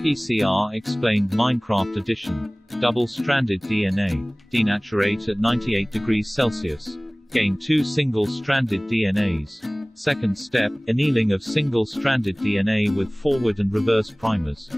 PCR explained Minecraft edition. Double-stranded DNA. Denaturate at 98 degrees Celsius. Gain two single-stranded DNAs. Second step, annealing of single-stranded DNA with forward and reverse primers.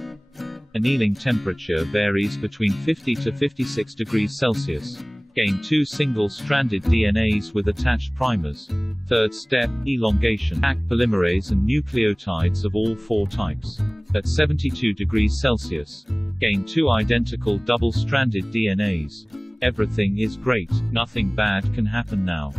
Annealing temperature varies between 50 to 56 degrees Celsius. Gain two single-stranded DNAs with attached primers. Third step, elongation. Act polymerase and nucleotides of all four types. At 72 degrees Celsius. Gain two identical double-stranded DNAs. Everything is great, nothing bad can happen now.